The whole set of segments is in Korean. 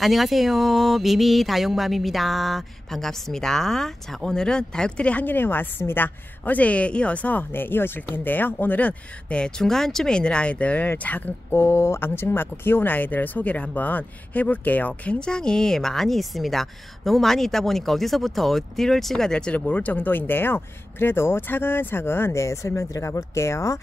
안녕하세요. 미미 다육맘입니다. 반갑습니다. 자, 오늘은 다육들의 한길에 왔습니다. 어제에 이어서 네, 이어질 텐데요. 오늘은 네, 중간쯤에 있는 아이들, 작고 앙증맞고 귀여운 아이들 소개를 한번 해볼게요. 굉장히 많이 있습니다. 너무 많이 있다 보니까 어디서부터 어디를 찍어야 될지를 모를 정도인데요. 그래도 차근차근 네, 설명 들어가 볼게요.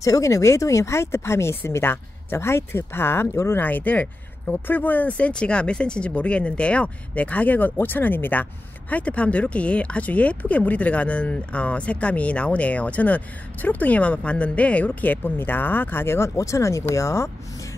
자, 여기는 외동인 화이트 팜이 있습니다. 자, 화이트 팜, 요런 아이들 요거 풀분 센치가 몇 센치인지 모르겠는데요. 네, 가격은 5천원입니다 화이트 팜도 이렇게 예, 아주 예쁘게 물이 들어가는 어, 색감이 나오네요. 저는 초록둥이만 봤는데 이렇게 예쁩니다. 가격은 5천원이고요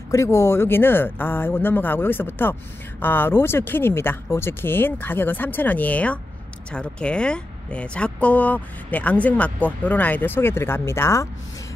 그리고 여기는 아 이거 넘어가고 여기서부터 아, 로즈킨입니다. 로즈킨 가격은 3천원이에요 자 이렇게 네, 작고 네, 앙증맞고 이런 아이들 소개 들어갑니다.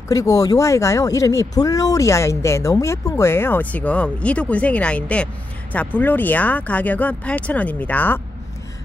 그리고 요 아이가요 이름이 블로리아인데 너무 예쁜 거예요 지금. 이두군생인 아이인데 자 블로리아 가격은 8,000원입니다.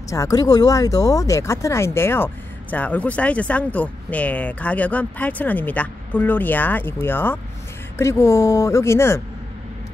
자 그리고 요 아이도 네 같은 아이인데요. 자 얼굴 사이즈 쌍두. 네 가격은 8,000원입니다. 블로리아 이고요. 그리고 여기는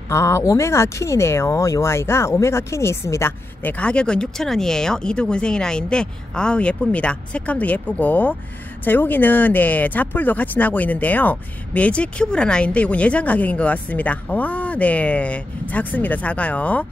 아 오메가 킨이네요. 요 아이가 오메가 킨이 있습니다. 네 가격은 6천원이에요. 이두군생인 아인데 아우 예쁩니다. 색감도 예쁘고. 자 여기는 네 자풀도 같이 나고 있는데요. 매직 큐브란 아이인데 이건 예전 가격인 것 같습니다. 와 네. 작습니다 작아요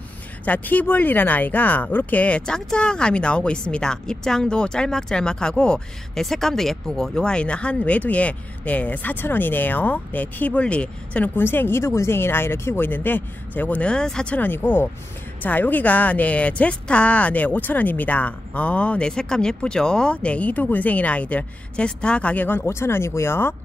자 티볼리라는 아이가 이렇게 짱짱함이 나오고 있습니다. 입장도 짤막짤막하고 네, 색감도 예쁘고 이 아이는 한 외두에 네 4천원이네요. 네 티볼리. 저는 군생 이두 군생인 아이를 키우고 있는데 자 요거는 4천원이고 자 여기가 네 제스타 네 5천원입니다. 어, 네 색감 예쁘죠? 네 이두 군생인 아이들. 제스타 가격은 5천원이고요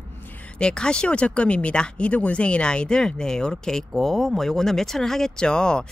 네, 카시오 적금입니다. 이두군생인 아이들, 네, 요렇게 있고, 뭐, 요거는 몇천 원 하겠죠.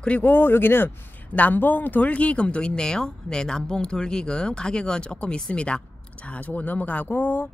그리고 여기는 남봉 돌기금도 있네요. 네, 남봉 돌기금. 가격은 조금 있습니다. 자, 저거 넘어가고,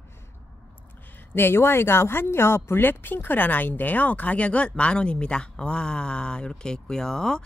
네, 요 아이가 환녀 블랙핑크란 아이인데요. 가격은 만원입니다. 와, 이렇게 있고요.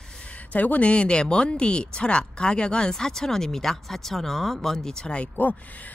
자, 요거는 네, 먼디 철학 가격은 4,000원입니다. 4,000원 먼디 철학 있고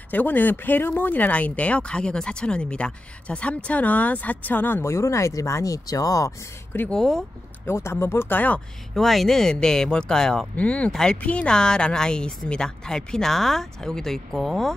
자, 요거는 페르몬이라는 아이인데요. 가격은 4,000원입니다. 자, 3,000원, 4,000원 뭐 요런 아이들이 많이 있죠. 그리고 요것도 한번 볼까요? 요 아이는 네, 뭘까요? 음, 달피나라는 아이 있습니다. 달피나. 자, 여기도 있고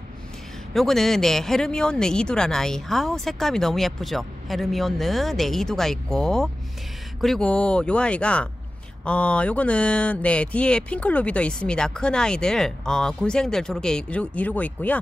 요거는 네 헤르미온느 이두라는 아이 아우 색감이 너무 예쁘죠 헤르미온느 네 이두가 있고 그리고 요 아이가 어, 요거는, 네, 뒤에 핑클로비도 있습니다. 큰 아이들, 어, 군생들 저렇게 이루, 이루 고 있고요.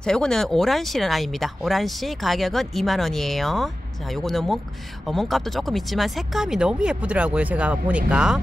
자, 요거는 오란시라는 아이입니다. 오란시 가격은 2만원이에요. 자, 요거는 몸, 어, 몸값도 조금 있지만 색감이 너무 예쁘더라고요. 제가 보니까.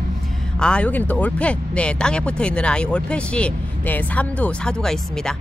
아, 여기는 또 올펫, 네, 땅에 붙어 있는 아이, 올펫이, 네, 3두, 4두가 있습니다.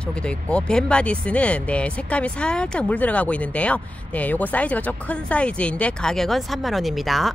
저기도 있고 벤바디스는 네 색감이 살짝 물들어가고 있는데요 네 요거 사이즈가 좀 큰 사이즈인데 가격은 3만 원입니다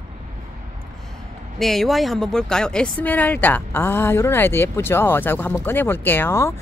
네, 요 아이 한번 볼까요? 에스메랄다. 아, 요런 아이도 예쁘죠? 자, 이거 한번 꺼내 볼게요.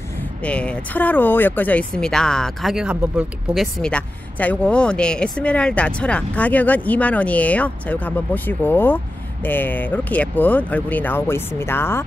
네, 철화로 엮어져 있습니다. 가격 한번 볼, 보겠습니다. 자, 요거, 네, 에스메랄다 철화. 가격은 2만원이에요. 자, 요거 한번 보시고, 네, 이렇게 예쁜 얼굴이 나오고 있습니다.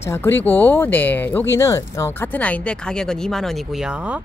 자, 그리고, 네, 여기는, 어, 같은 아이인데 가격은 2만원이고요.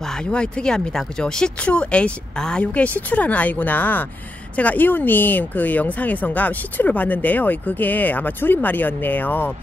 와, 요 아이 특이합니다. 그죠? 시추, 에시, 아, 요게 시추라는 아이구나. 제가 이호님 그 영상에선가 시추를 봤는데요. 그게 아마 줄임말이었네요.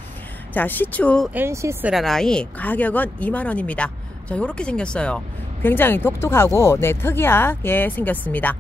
자, 시추 엔시스라는 아이 가격은 2만원입니다. 자, 요렇게 생겼어요. 굉장히 독특하고, 네, 특이하게 생겼습니다.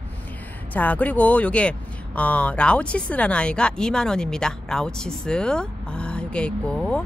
자, 그리고 요게, 어, 라우치스라는 아이가 2만원입니다. 라우치스. 아, 요게 있고.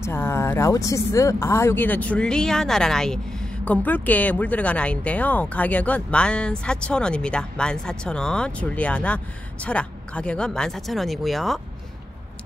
자, 라우치스. 아, 여기는 줄리아나라는 아이. 검붉게 물 들어간 아이인데요. 가격은 14,000원입니다. 14,000원 줄리아나 철화 가격은 14,000원이고요.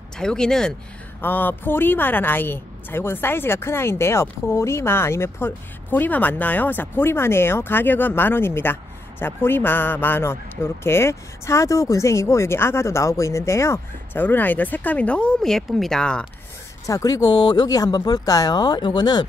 자 여기는 어, 포리마란 아이 자 요건 사이즈가 큰 아이인데요. 포리마 아니면 포, 포리마 맞나요? 자 포리마네요. 가격은 만원입니다. 자 포리마 만원 요렇게 사두 군생이고 여기 아가도 나오고 있는데요 자 요런 아이들 색감이 너무 예쁩니다 자 그리고 여기 한번 볼까요 요거는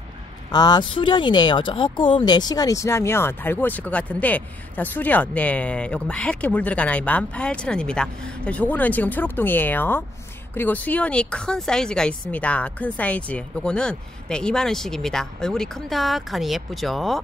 아 수련이네요. 조금 네 시간이 지나면 달구어질 것 같은데 자 수련 네 여기 맑게 물들어간 아이 18,000원입니다. 자 저거는 지금 초록동이에요. 그리고 수연이 큰 사이즈가 있습니다. 큰 사이즈. 요거는 네 2만원씩입니다. 얼굴이 큼닥하니 예쁘죠?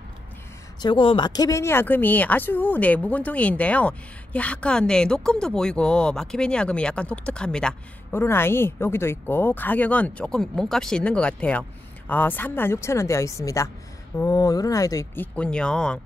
자, 요거 마케베니아 금이 아주 네 묵은둥이인데요. 약간 네 녹금도 보이고 마케베니아 금이 약간 독특합니다. 요런 아이 여기도 있고 가격은 조금 몸값이 있는 것 같아요. 아 36,000원 되어 있습니다. 오 요런 아이도 있, 있군요.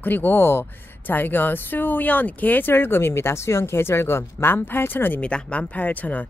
그리고 자 이거 수연 계절금입니다. 수연 계절금 18,000원입니다. 18,000원.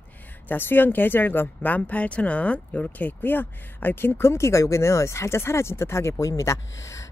자 수연 계절금 18,000원 요렇게 있고요 아, 금기가 여기는 살짝 사라진 듯하게 보입니다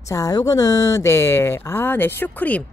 자 요거는 네 아 네 슈크림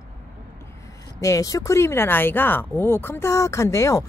네 슈크림이란 아이가 오 큼닥한데요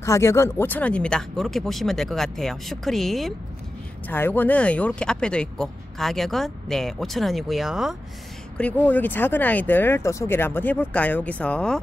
가격은 5,000원입니다 요렇게 보시면 될 것 같아요 슈크림 자 요거는 요렇게 앞에도 있고 가격은 네 5,000원이고요 그리고 여기 작은 아이들 또 소개를 한번 해볼까요 여기서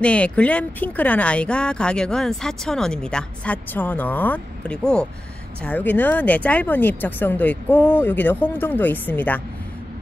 네, 글램핑크라는 아이가 가격은 4,000원입니다. 4,000원. 그리고 자, 여기는 네, 짧은 잎 적성도 있고 여기는 홍등도 있습니다.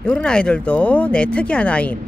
요런 아이들도 네, 특이한 아이.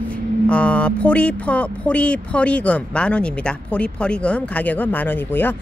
어, 포리퍼 포리퍼리금 만 원입니다. 포리퍼리금 가격은 만 원이고요.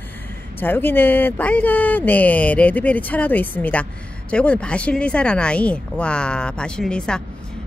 자, 여기는 빨간 네, 레드베리 철화도 있습니다. 자, 요거는 바실리사라는 아이. 와, 바실리사.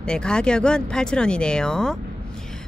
네, 가격은 8,000원이네요.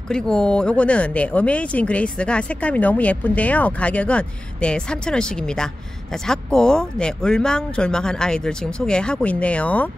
그리고 요거는 네 어메이징 그레이스가 색감이 너무 예쁜데요 가격은 네 3,000원씩입니다 자, 작고 네 올망졸망한 아이들 지금 소개하고 있네요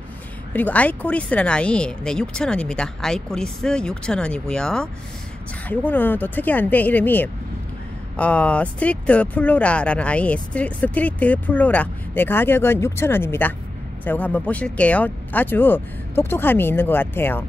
그리고 아이코리스라는 아이 네 6,000원입니다 아이코리스 6,000원이고요 자 요거는 또 특이한데 이름이 어, 스트릭트 플로라라는 아이 스트리, 스트릭트 플로라. 네 가격은 6,000원입니다. 자 이거 한번 보실게요. 아주 독특함이 있는 것 같아요.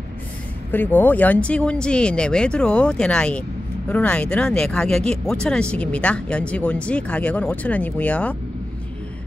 그리고 연지곤지 네, 외두로 된 아이. 이런 아이들은 네, 가격이 5천원씩입니다. 연지곤지 가격은 5천원이고요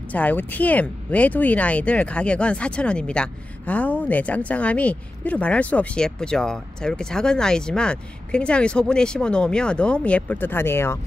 자 요거 TM 외두인 아이들 가격은 4천원입니다. 아우 네 짱짱함이 이루 말할 수 없이 예쁘죠? 자 이렇게 작은 아이지만 굉장히 소분에 심어 놓으면 너무 예쁠 듯 하네요.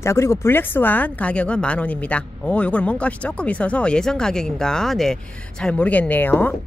자 그리고 블랙스완 가격은 만원입니다. 오 요거는 몸값이 조금 있어서 예전 가격인가? 네 잘 모르겠네요.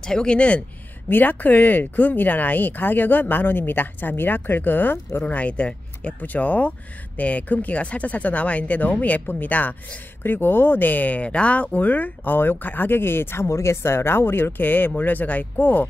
자 여기는 미라클 금이란 아이 가격은 만원입니다. 자 미라클 금 요런 아이들 예쁘죠? 네 금기가 살짝 살짝 나와 있는데 너무 예쁩니다. 그리고 네 라울. 어 요 가격이 잘 모르겠어요. 라울이 이렇게 몰려져 가 있고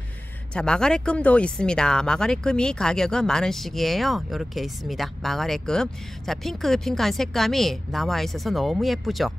자 마가렛 금도 있습니다. 마가렛 금이 가격은 만 원씩이에요. 이렇게 있습니다. 마가렛 금 자 핑크 핑크한 색감이 나와 있어서 너무 예쁘죠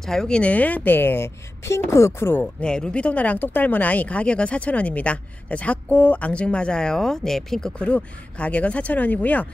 자 여기는 네 핑크 크루 네 루비도나랑 똑 닮은 아이 가격은 4,000원입니다. 자, 작고 앙증맞아요. 네 핑크 크루 가격은 4,000원이고요.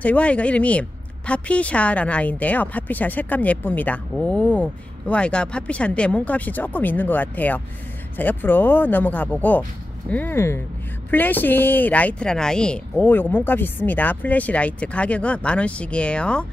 자 이 아이가 이름이 파피샤라는 아이인데요. 파피샤 색감 예쁩니다. 오 이 아이가 파피샤인데 몸값이 조금 있는 것 같아요. 자 옆으로 넘어가 보고 음 플래시 라이트라는 아이. 오 요거 몸값이 있습니다. 플래시 라이트 가격은 만원씩이에요.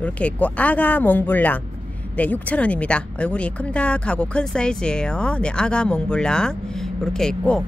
이렇게 있고 아가 몽블랑 네 6,000원입니다. 얼굴이 큼닥하고 큰 사이즈예요. 네 아가 몽블랑 이렇게 있고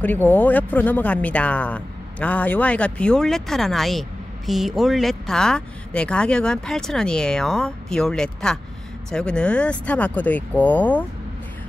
그리고 옆으로 넘어갑니다. 아 요 아이가 비올레타라는 아이. 비올레타. 네 가격은 8,000원이에요. 비올레타. 자 여기는 스타마크도 있고.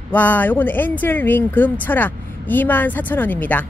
와 요거는 엔젤 윙 금 철화 24,000원입니다.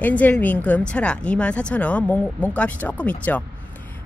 엔젤 윙 금 철화 24,000원. 몸, 몸값이 조금 있죠.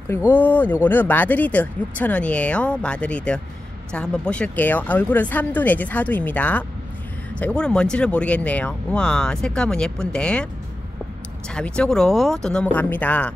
그리고 요거는 마드리드 6,000원이에요. 마드리드 자 한번 보실게요. 아, 얼굴은 3두 내지 4두입니다. 자 요거는 뭔지를 모르겠네요. 우와 색감은 예쁜데. 자 위쪽으로 또 넘어갑니다.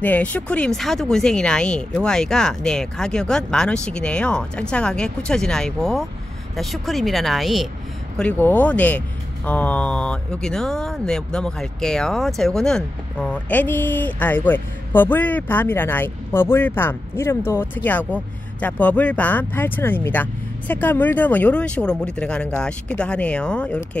네 슈크림 4두 군생인 아이. 요 아이가 네 가격은 만원씩이네요. 짱짱하게 굳혀진 아이고. 자 슈크림이라는 아이. 그리고 네 어, 여기는, 네, 넘어갈게요. 자, 요거는, 어, 애니, 아, 이거, 버블밤이라는 아이, 버블밤. 이름도 특이하고, 자 버블밤 8,000원입니다. 색깔 물들면 이런 식으로 물이 들어가는가 싶기도 하네요. 이렇게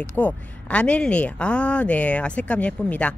있고 아멜리. 아네. 아, 색감 예쁩니다.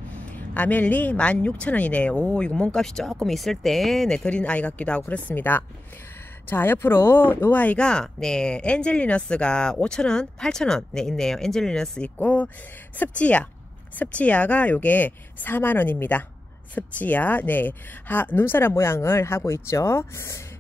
아멜리 16,000원이네요 오 이거 몸값이 조금 있을 때 네, 드린 아이 같기도 하고 그렇습니다. 자 옆으로 요 아이가 네 엔젤리너스가 5,000원 8,000원 네 있네요. 엔젤리너스 있고 습지야 습지야가 요게 4만원입니다. 습지야 네. 하, 눈사람 모양을 하고 있죠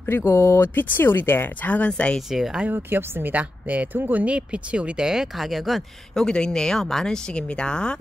그리고 피치 우리대 작은 사이즈. 아유 귀엽습니다. 네 둥근잎 피치 우리대 가격은 여기도 있네요. 만원씩입니다.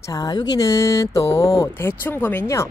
자 여기는 또 대충 보면요.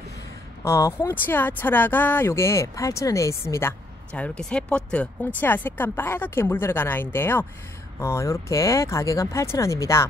어, 홍치아 철화가 요게 8,000원에 있습니다. 자 이렇게 세 포트. 홍치아 색감 빨갛게 물들어간 아이인데요. 어, 요렇게 가격은 8,000원입니다.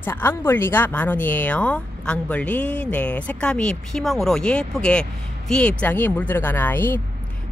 자, 앙벌리가 만원이에요. 앙벌리, 네, 색감이 피멍으로 예쁘게 뒤에 입장이 물 들어간 아이.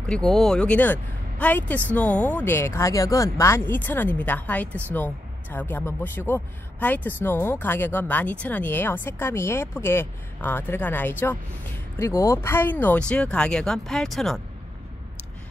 그리고 여기는 White Snow, 네, 가격은 12,000원입니다. White Snow. 자, 여기 한번 보시고, White Snow 가격은 12,000원이에요. 색감이 예쁘게 어, 들어간 아이죠. 그리고 Fine Rose 가격은 8,000원.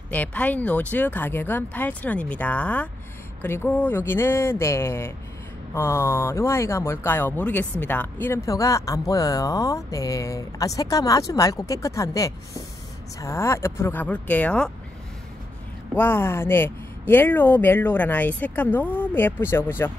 네, Fine Rose 가격은 8,000원입니다. 그리고 여기는 네. 어, 요 아이가 뭘까요? 모르겠습니다. 이름표가 안 보여요. 네. 아, 색감은 아주 맑고 깨끗한데. 자, 옆으로 가볼게요. 와, 네. Yellow Mellow라는 아이 색감 너무 예쁘죠? 그죠?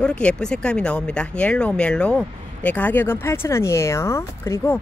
이렇게 예쁜 색감이 나옵니다. Yellow Mellow. 네, 가격은 8,000원이에요. 그리고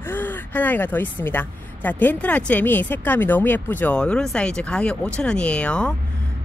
하나가 더 있습니다. 자, 덴트라 잼이 색감이 너무 예쁘죠? 이런 사이즈 가격 5,000원이에요.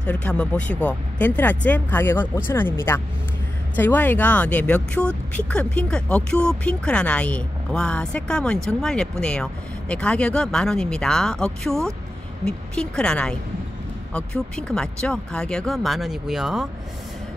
자, 이렇게 한번 보시고 덴트라 잼 가격은 5,000원입니다. 자, 이 아이가 네, 몇큐 핑크, 핑크, 어큐 핑크란 아이. 와, 색감은 정말 예쁘네요. 네, 가격은 만 원입니다. 어큐 핑크란 아이. 어큐 핑크 맞죠? 가격은 만 원이고요.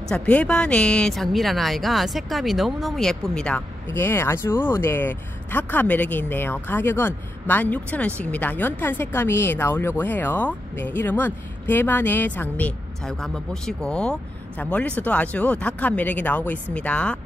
자, 배반의 장미란 아이가 색감이 너무너무 예쁩니다. 이게 아주, 네, 다크한 매력이 있네요. 가격은 16,000원씩입니다. 연탄 색감이 나오려고 해요. 네, 이름은 배반의 장미. 자, 이거 한번 보시고. 자, 멀리서도 아주 다크한 매력이 나오고 있습니다.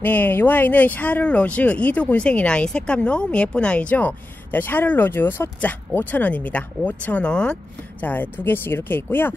네, 이 아이는 샤를로즈 이두군생인 아이. 색감 너무 예쁜 아이죠? 자, 샤를로즈 소자 5,000원입니다. 5,000원. 자, 두 개씩 이렇게 있고요.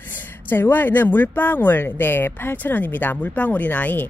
자, 이 아이는 물방울. 네, 8,000원입니다. 물방울인 아이.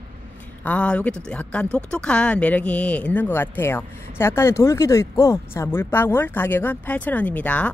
아, 여기도 약간 독특한 매력이 있는 것 같아요. 자, 약간의 돌기도 있고, 자, 물방울 가격은 8,000원입니다.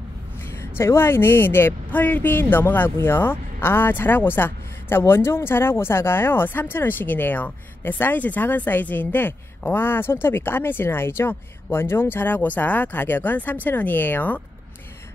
자, 이 아이는, 네, 펄빈 넘어가고요. 아, 자라고사. 자, 원종 자라고사가요, 3,000원씩이네요. 네, 사이즈 작은 사이즈인데, 와, 손톱이 까매지는 아이죠? 원종 자라고사 가격은 3,000원이에요.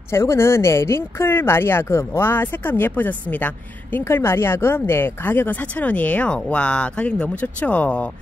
자, 요거는, 네, 링클 마리아금. 와, 색감 예뻐졌습니다. 링클 마리아금, 네, 가격은 4,000원이에요. 와, 가격 너무 좋죠?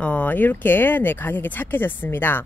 어, 이렇게, 네, 가격이 착해졌습니다.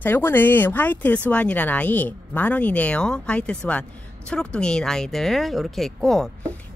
자, 요거는 White Swan이란 아이. 만원이네요. White Swan. 초록둥이인 아이들. 요렇게 있고,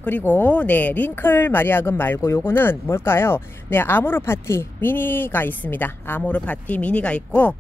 그리고 네 링클 마리아금 말고 요거는 뭘까요? 네 아모르 파티 미니가 있습니다. 아모르 파티 미니가 있고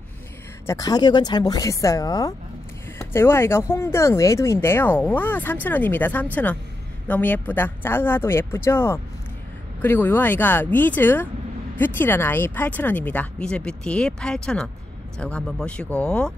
자 가격은 잘 모르겠어요. 자 요 아이가 홍등 외두인데요. 와 3,000원입니다. 3,000원. 너무 예쁘다. 작아도 예쁘죠? 그리고 요 아이가 Wiz Beauty라는 아이 8,000원입니다. Wiz Beauty 8,000원. 자 이거 한번 보시고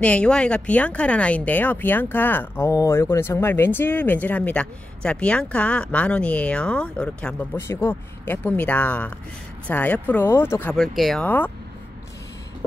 네, 이 아이가 비앙카라는 아이인데요. 비앙카, 어, 요거는 정말 맨질맨질합니다. 자, 비앙카 만원이에요. 이렇게 한번 보시고 예쁩니다. 자, 옆으로 또 가볼게요.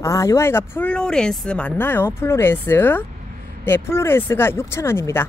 아, 이 아이가 플로렌스 맞나요? 플로렌스. 네, 플로렌스가 6,000원입니다.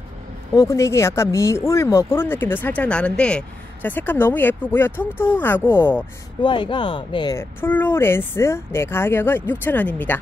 오, 근데 이게 약간 미울 뭐 그런 느낌도 살짝 나는데 자, 색감 너무 예쁘고요. 통통하고 이 아이가 네, 플로렌스 네, 가격은 6,000원입니다.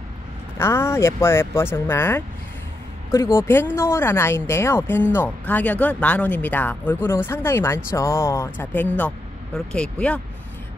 아 예뻐요 예뻐 정말. 그리고 백노라는 아이인데요. 백노 가격은 만원입니다. 얼굴은 상당히 많죠. 자 백노 이렇게 있고요.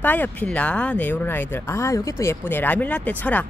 Fire Pillar. 네 요런 아이들. 아 여기 또 예쁘네. 라밀라떼 철화.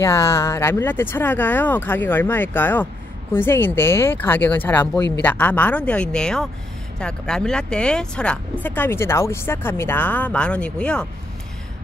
야 라밀라떼 철화가요. 가격 얼마일까요? 군생인데 가격은 잘 안 보입니다. 아 만원 되어 있네요. 자 라밀라떼 철화. 색감이 이제 나오기 시작합니다. 만원이고요.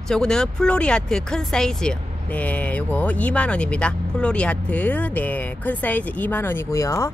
저거는 플로리아트 큰 사이즈 네, 요거 2만원입니다. 플로리 하트. 네, 큰 사이즈 2만원이고요.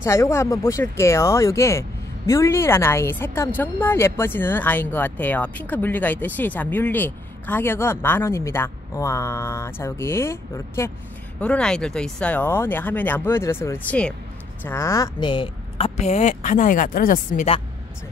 자, 요거 한번 보실게요. 요게 뮬리라는 아이. 색감 정말 예뻐지는 아이인 것 같아요. 핑크 뮬리가 있듯이. 자, 뮬리. 가격은 만원입니다. 와, 자, 여기. 요렇게. 요런 아이들도 있어요. 네, 화면에 안 보여드려서 그렇지. 자, 네. 앞에 한 아이가 떨어졌습니다. 자,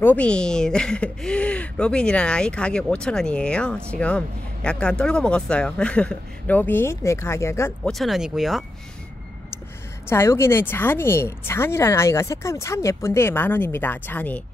로빈. 로빈이라는 아이 가격 5천원이에요. 지금 약간 떨궈 먹었어요 로빈 네 가격은 5천원이고요 자 여기는 자니 자니라는 아이가 색감이 참 예쁜데 만원입니다 자니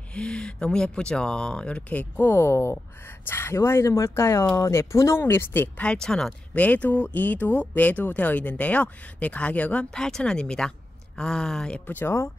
너무 예쁘죠 이렇게 있고 자, 요 아이는 뭘까요? 네, 분홍 립스틱 8,000원. 외두, 이두, 외두 되어 있는데요. 네, 가격은 8,000원입니다. 아, 예쁘죠?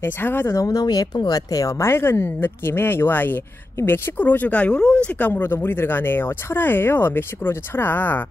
네, 작아도 너무너무 예쁜 것 같아요. 맑은 느낌의 요 아이. 이 멕시코 로즈가 요런 색감으로도 물이 들어가네요. 철화예요. 멕시코 로즈 철화.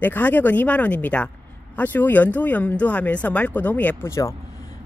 네, 가격은 2만원입니다. 아주 연두연두하면서 맑고 너무 예쁘죠.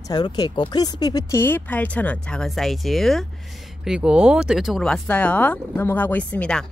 자 이렇게 있고 Crispy Beauty 8,000원 작은 사이즈 그리고 또 이쪽으로 왔어요 넘어가고 있습니다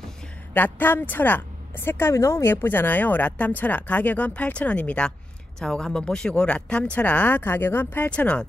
라탐 철화 색감이 너무 예쁘잖아요 라탐 철화 가격은 8,000원입니다 자 이거 한번 보시고 라탐 철화 가격은 8,000원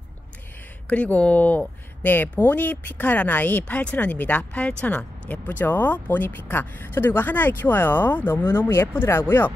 그리고 네 보니 피카라는 아이 8,000원입니다. 8,000원. 예쁘죠? 보니 피카. 저도 이거 하나에 키워요. 너무너무 예쁘더라고요.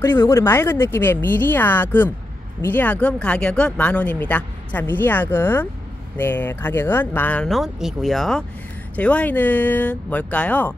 그리고 요거는 맑은 느낌의 미리아금. 미리아금 가격은 만원입니다. 자 미리아금. 네 가격은 만원이고요. 자 요 아이는 뭘까요?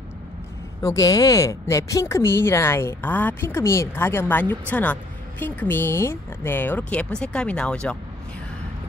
요게 네 핑크 미인이라는 아이. 아 핑크 미인. 가격 16,000원. 핑크민 네 이렇게 예쁜 색감이 나오죠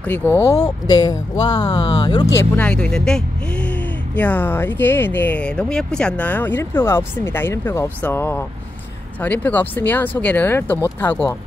그리고 네와 이렇게 예쁜 아이도 있는데 야 이게 네 너무 예쁘지 않나요? 이름표가 없습니다. 이름표가 없어. 자 이름표가 없으면 소개를 또 못하고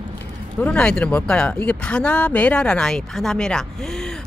이런 아이들은 뭘까요? 이게 파나메라라는 아이 파나메라.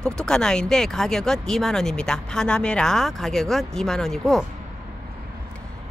독특한 아이인데 가격은 2만원입니다. 파나메라 가격은 2만원이고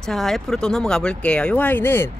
자 옆으로 또 넘어가 볼게요. 이 아이는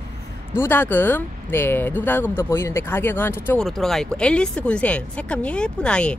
누다금 네 누다금도 보이는데 가격은 저쪽으로 돌아가 있고 앨리스 군생 색감 예쁜 아이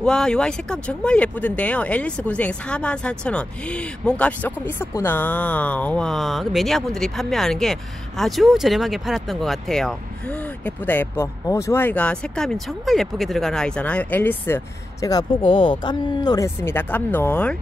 와, 요 아이 색감 정말 예쁘던데요. 앨리스 군생 44,000원. 몸값이 조금 있었구나. 와, 그 매니아 분들이 판매하는 게 아주 저렴하게 팔았던 것 같아요. 예쁘다, 예뻐. 어, 저 아이가 색감이 정말 예쁘게 들어가는 아이잖아요. 앨리스. 제가 보고 깜놀했습니다. 깜놀.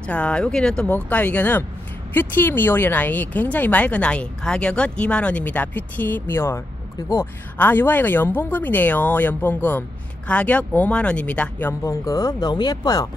자, 여기는 또 뭘까요? 이거는 뷰티 미올이라는 아이. 굉장히 맑은 아이. 가격은 2만원입니다. 뷰티 미올. 그리고, 아, 요 아이가 연봉금이네요. 연봉금. 가격 5만원입니다. 연봉금 너무 예뻐요.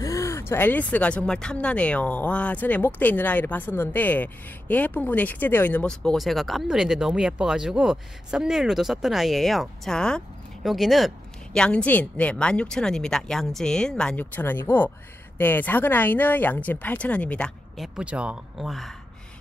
저 앨리스가 정말 탐나네요. 와 전에 목대 있는 아이를 봤었는데 예쁜 분에 식재되어 있는 모습 보고 제가 깜놀했는데 너무 예뻐가지고 썸네일로도 썼던 아이예요. 자 여기는 양진 네 16,000원입니다. 양진 16,000원이고 네 작은 아이는 양진 8,000원입니다. 예쁘죠? 와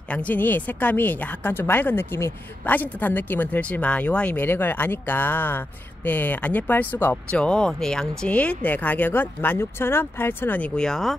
양진이 색감이 약간 좀 맑은 느낌이 빠진 듯한 느낌은 들지만 요 아이 매력을 아니까 네, 안 예뻐할 수가 없죠. 네, 양진. 네, 가격은 16,000원, 8,000원이고요.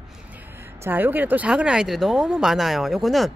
자, 여기는 또 작은 아이들이 너무 많아요. 요거는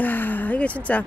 야, 이게 진짜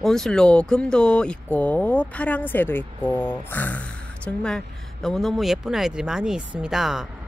온슬로 금도 있고 파랑새도 있고 하, 정말 너무너무 예쁜 아이들이 많이 있습니다.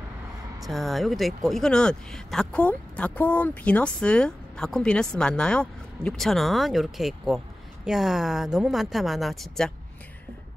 자, 여기도 있고. 이거는 다콤? 다콤 비너스? 다콤 비너스 맞나요? 6,000원 이렇게 있고. 야 너무 많다 많아 진짜.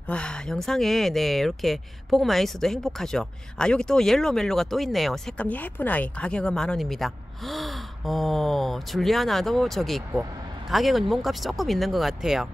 와 영상에 네 이렇게 보고만 있어도 행복하죠. 아 여기 또 옐로 멜로가 또 있네요. 색감 예쁜 아이. 가격은 만원입니다. 어 줄리아나도 저기 있고. 가격은 몸값이 조금 있는 것 같아요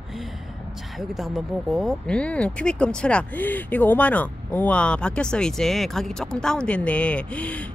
자 여기도 한번 보고. 음 큐빅금 철라 이거 5만원. 우와 바뀌었어요 이제. 가격이 조금 다운됐네.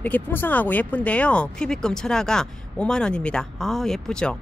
이렇게 풍성하고 예쁜데요. 큐빅금 철화가 5만원입니다. 아 예쁘죠?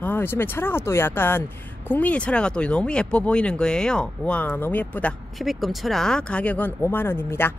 아 요즘에 철화가 또 약간 국민이 철화가 또 너무 예뻐 보이는 거예요. 와 너무 예쁘다. 큐빅금 철화 가격은 5만원입니다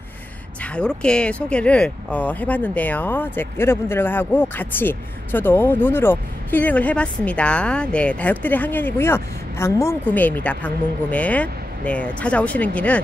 자 이렇게 소개를 어, 해봤는데요. 이제 여러분들과 하고 같이 저도 눈으로 힐링을 해봤습니다. 네 다육들의 학년이고요. 방문 구매입니다. 방문 구매. 네 찾아오시는 길은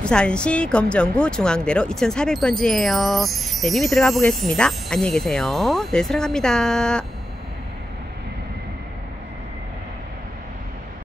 부산시 검정구 중앙대로 2400번지예요. 네 미미 들어가 보겠습니다. 안녕히 계세요. 네 사랑합니다